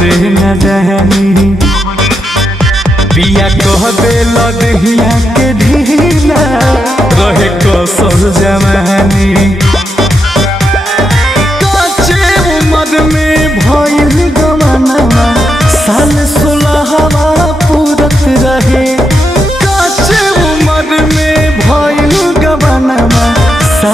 রে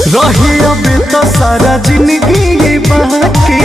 रहियो तो सारा ज़िंदगी बाकी।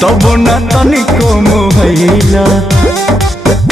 तब न तनिको तो मोहला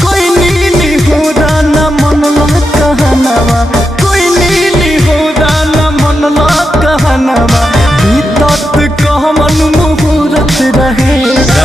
कोई नीली हो दाना मनवा कहनावा। कोई नीली हो दाना मनवा कहनावा। भीतर को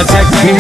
सके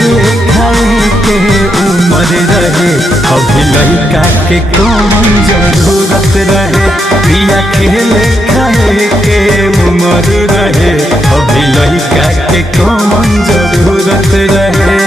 के उम्र रहे अब लड़का के कौन ज़रूरत रहे पिया खेले खाए के उम्र रहे अब लड़का के कौन ज़रूरत रहे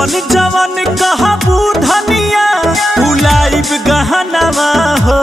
अपन जवन कहबू धनिया भुलाइब गहना हो।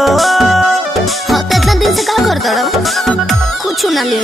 हाँ तो दिन से कहा कर रहो कुछ ना ले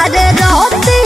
अरे रहते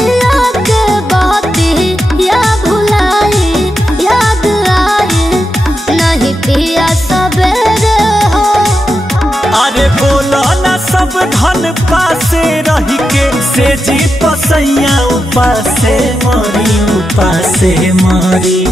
धन पासे रही के से जी पसैया उपासे मरी उपासे मरी।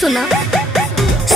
सुना।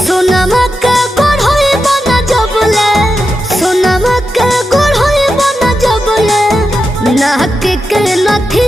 सुना मक्का कोढ़ोई बना जबले। सुना मक्का कोढ़ोई बना जबले। नाक के नथियावा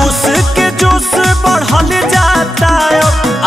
अरे के जोश बढ़ल जाता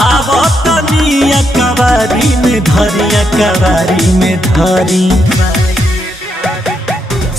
आब तनिया कवारी में धरिया कवारी में धरी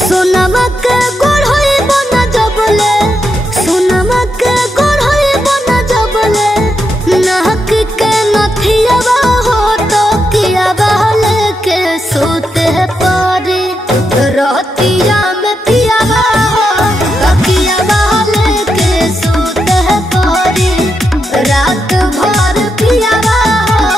सोनमा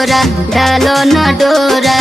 छोरा डालो न डोरा।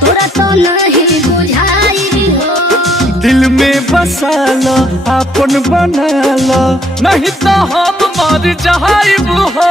तोरा तो नहीं बुझाई हो। दिल में बसा लो अपन बना लो नहीं तो हम मर जाइब हो।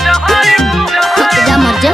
जा मर जा।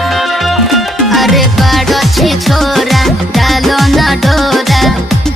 अरे बड़ो छी छोरा डालो न डोरा।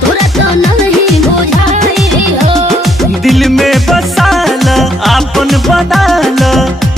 तोरा तो नहीं बुझाई हो। दिल में बसा लो अपन बना लो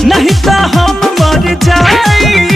नहीं तो हम मर जाइब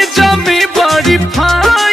बड़ी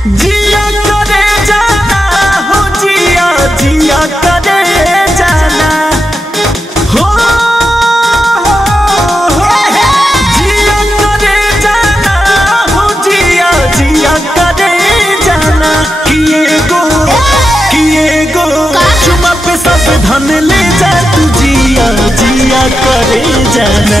करे जाना।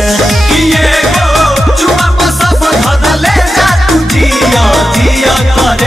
ये गो चुमा पर सब बदले जा तू जिया जिया करे।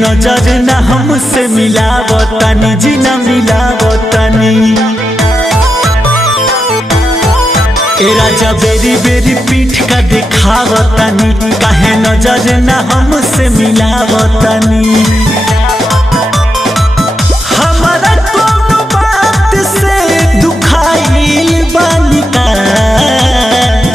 नज़र न हमसे मिला मिलावतानी जी न मिलावतानी ए राजा, बेरी बेरी पीठ का दिखा दिखावतानी कहे नज़र न हमसे मिला मिलावतानी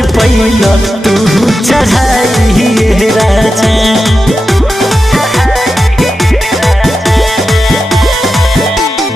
मत राजा।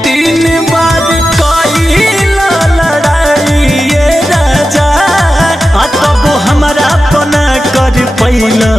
तीन बार कोई राजा। तब हमारा पना कर पैला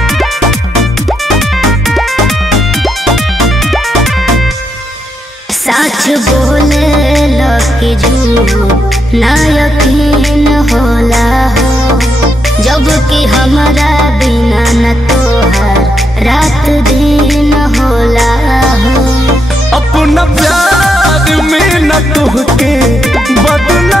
में बदला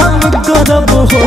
हम करब हो।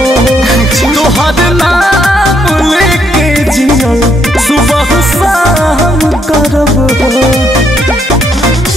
तोहर नाम लेके जियल सुबह शाम करब हो।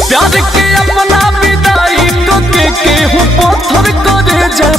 प्यार के अपना विदाई तो केहू पत्थर करे जा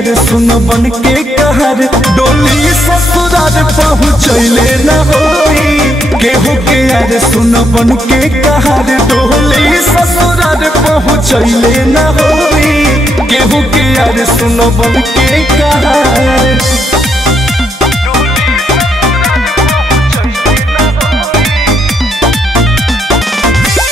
के यार सुन बन के कहर। डोली ससुराल पहुँचले न होई केहू के यार सुन बन के कहर। डोली ससुराल पहुँचले न होई केहू के यार सुन बन के कहर।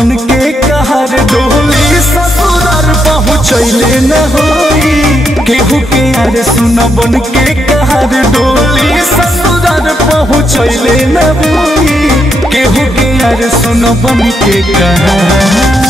बन के कहर डोली ससुरार पहुँचैले न होई केहू के यार सुन बन के कहर डोली ससुरार पहुँचैले न होई केहू के यार सुन बन के कहर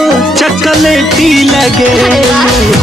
चकलेटी लगे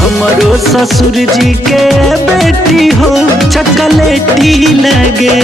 हमारो ससुर जी के बेटी हो। चकलेटी लगे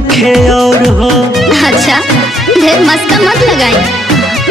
नहीं और हो। अच्छा ढेर मस्का मत लगाई।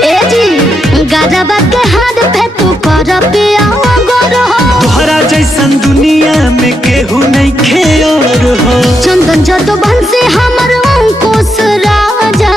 ए जी गरबा के हार पे तू कर पीरा गोर हो। तोहरा जैसन दुनिया में केहू नहीं खे और हो। चंदन जतो बंसी हमर अंकुश राजा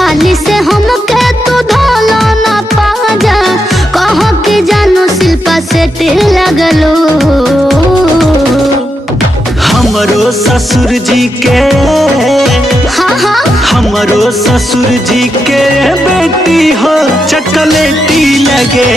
हाली से हम के तू धोला ना पाजा। कह के जानो शिल्पा से लगलो। हमरो ससुर जी के। हाँ हाँ। हमरो ससुर जी के बेटी हो चकलेटी लगे।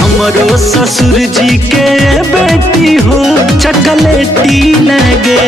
हमरो ससुर जी के बेटी हो चकलेटी लगे।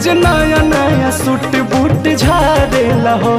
रोज नया नया सूट बूट झारे लहो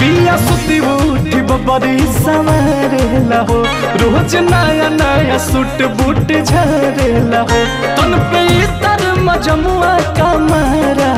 पिया सुती बूटी बबरी संवारे लहो रोज नया नया सूट बूट झारे लहो तन पे तर मजमुआ का मारा।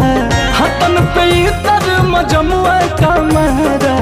हाँ तन पे तर मजमुआ का मारा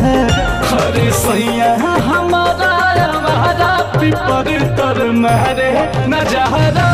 अरे सैया हमारा हमारा पिपर तर महरे नजहरा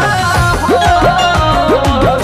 हो।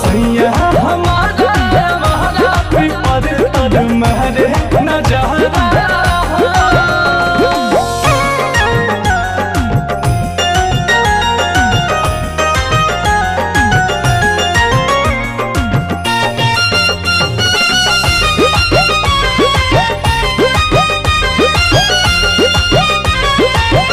सैया हमारा हमारा पिपर तर महरे नजहरा हो।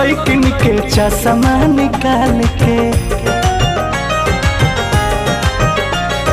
लड़किन के चश्मा निकाल के।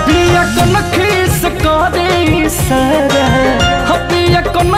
पिया कन खीस करे सरा। पिया कन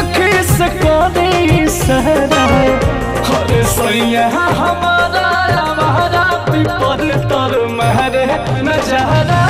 सरा। अरे सैया हमारा हमारा पिपर तर महरे नजरा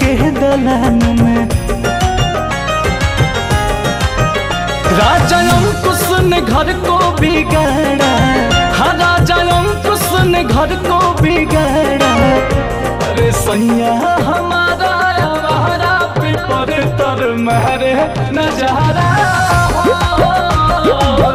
के दलान में। राजा अंकुश ने घर को बिगाड़ा। हाँ राजा अंकुश ने घर को बिगाड़ा। अरे सैया, हमारा हमारा पेपर तर महरे नज़ारा।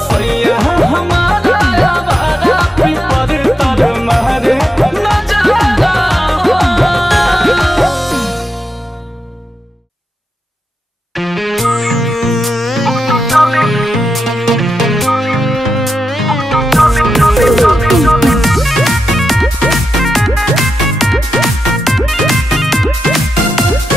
सैया।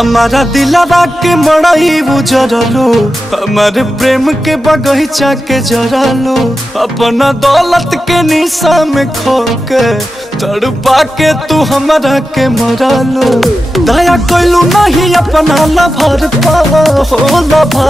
हमारा दिलवा के मड़ई बुजरलो हमारे प्रेम के बगीचा के जरलो। अपना दौलत के निशा में खो के तड़पा के तू हमारा के मरलो। दया कैलू नहीं अपना लभर पा पा।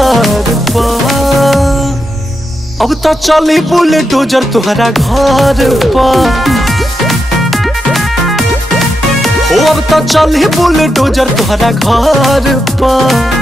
अब तो चली बुलडोजर तुहरा घर पा। हो अब तो चली बुलडोजर तुहरा घर पर।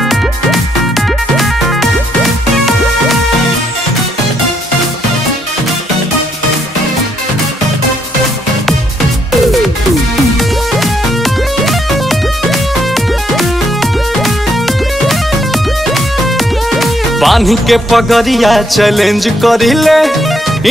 बाँध के पगड़िया चैलेंज करिले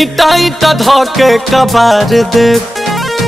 ईटा ईटा ध के कबार दे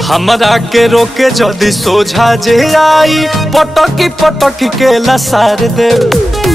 हमरा के रोके जदि सोझा जे आई, पटकी पटकी के लसार दे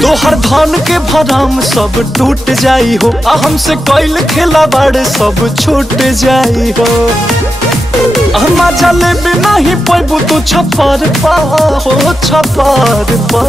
तोहर धन के भरम सब टूट जाई हो, आ हमसे कैल खेला बाड़ सब छूट जाई हो। हमा जले बिना ही पैबू तू छपर पा, हो छपर पा।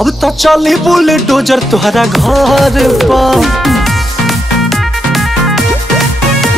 अब तो चली बुलडोजर तुहरा घर पा।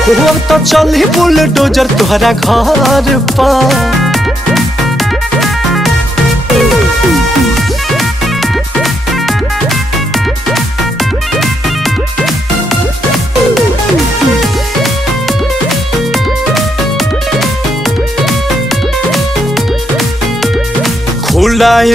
हो तो बुल बुलडोजर तुहरा घर पर।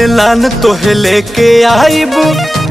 लान तोहे लेके आईब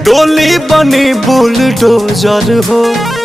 डोली बनी बुलडोजर हो।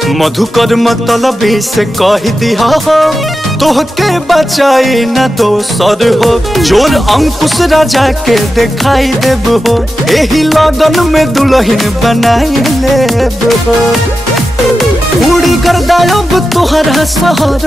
मधुकर मतलबी से कह दिया हो तोहके बचाई न तो दोसर हो। ज़ोर अंकुश राजा के दिखाई देब हो यही लगन में दुल्हन बनाई लेब हो। उड़ी कर दायब तोहरा सहर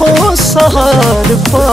हो सहर पा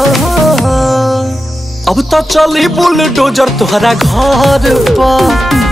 अब तो चली बुलडोजर तुहरा घर पर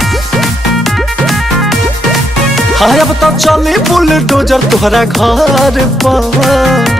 अरे बता तो चली बुलडोजर तुहरा घर पर।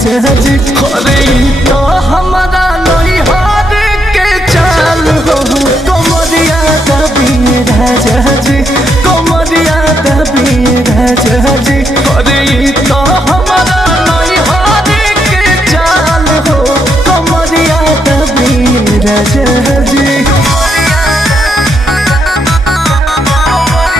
姐姐真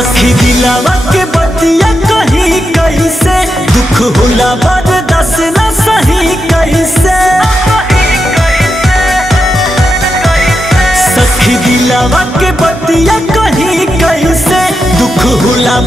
सखी दिलावा के बतिया कहीं कैसे? दुख होला बरदास न सही कैसे? सखी दिलावा के बतिया कहीं कैसे? दुख होला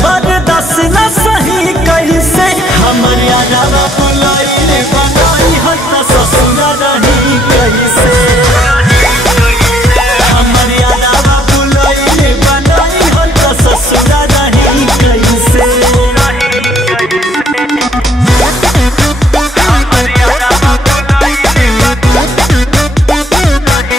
सही कैसे? हमारे बुलाई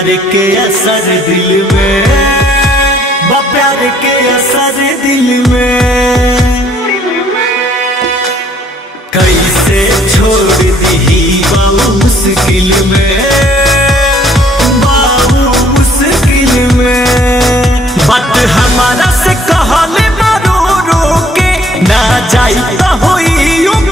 प्यार के असर दिल में।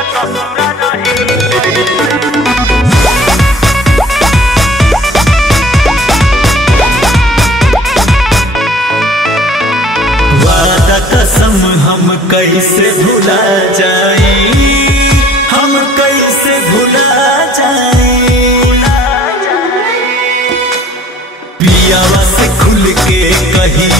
Nosso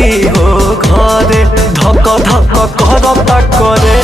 গৃহ ঘরে ধক ধক করতা করে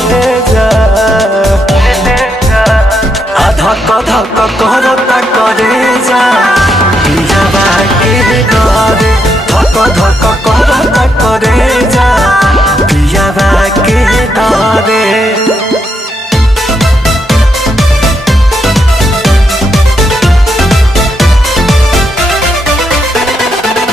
যা ধক ধক করতা করে যা যাবাকে ঘরে ধক ধক করতা করে যা যাবাকে ঘরে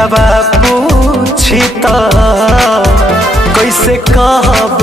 जवा पूछी तो कैसे कहब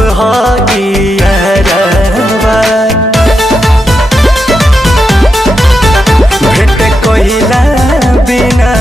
भेट कहिला बिना,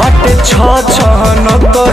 बट छो छन तो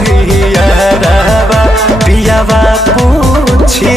पियावा पूछी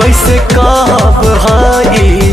कैसे कहब हगी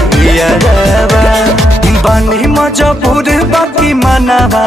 बानी मुजफ्फर बाकी मनावा,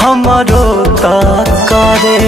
हमारो करे।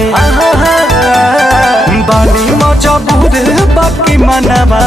बानी मुजफ्फर बाकी मनावा,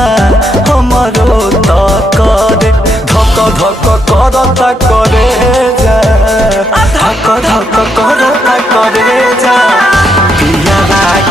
हमारो करे। धक धक करता करे जा। धक धक करता करे जा।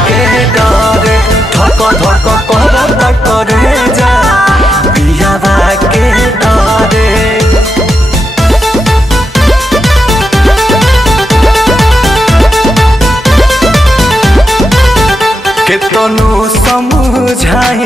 के डरे धक धक करता करे जा। के डरे। বুঝাই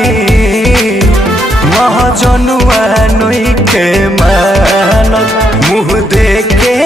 মহজনুয়া নইকে মানত মুহ দেখে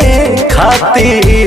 খাতির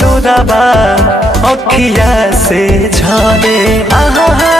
দুদাবা অখিয়া সে ঝরে আহা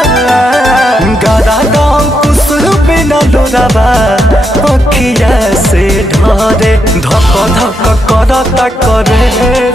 গাদা গাও কুসুর বিনা দুদাবা অখিয়া সে ঢরে ধক ধক করতা করে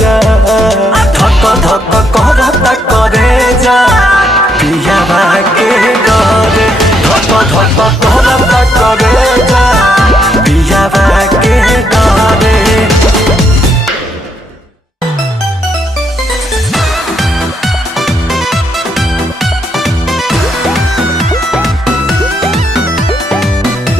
যা। ধক ধক করতা করে যা। পিয়া বাকে ডরে ধক ধক করতা করে যা। পিয়া বাকে ডরে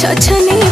छछनी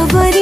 खबर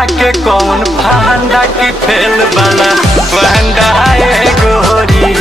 बना के कौन फंदा की फेल बना? फंदा गोरी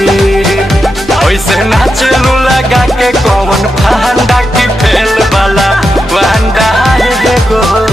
ऐसे नाच लू लगा के कौन फंदा की फेल बना? फंदा गोरी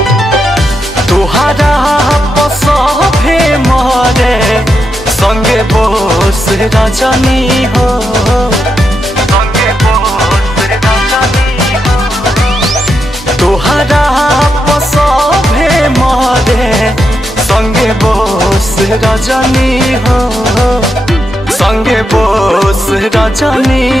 जाने